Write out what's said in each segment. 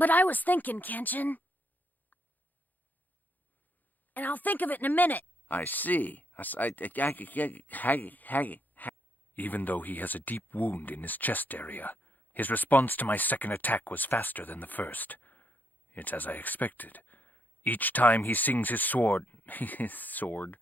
But I was thinking, Kenshin. And I'll think of it in a minute. I see. I, I, I, Even though he has a deep wound in his chest area, his response to my second attack was faster than the first. It's as I expected. Each time he sings his sword, his sword.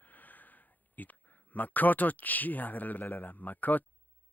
It... Makoto Makoto.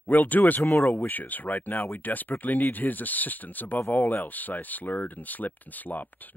We'll do as Homura wishes. Right now, we desperately need his assistance above all else. I slurred and slipped and slopped.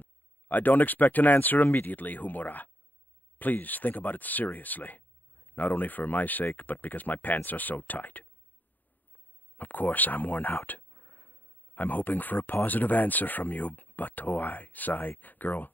I don't expect an answer immediately, Homura. Please think about it seriously. Not only for my sake, but because my pants are so tight. Of course, I'm worn out. I'm hoping for a positive answer from you, Batoi, sigh, girl.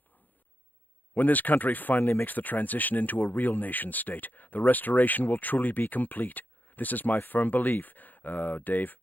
When this country finally makes the transition into a real nation-state, the restoration will truly be complete. This is my firm belief, uh, Dave.